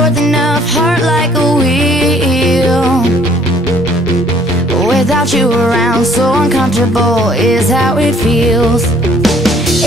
forth enough, heart like a wheel. Without you around, so uncomfortable is how it feels.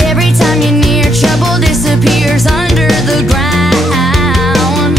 Every time you're near, trouble disappears under the ground.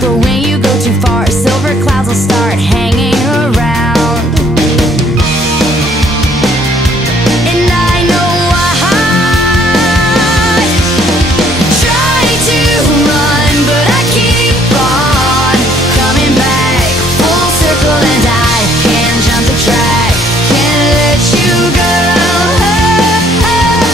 But when you go too far, silver clouds will start hanging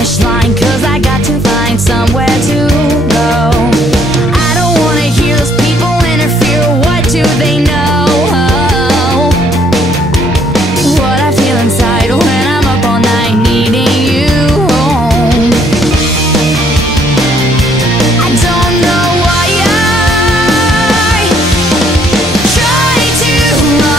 finish line